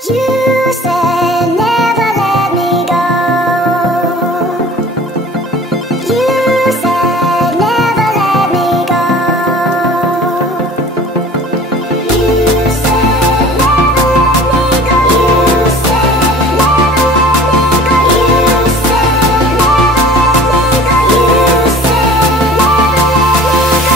You said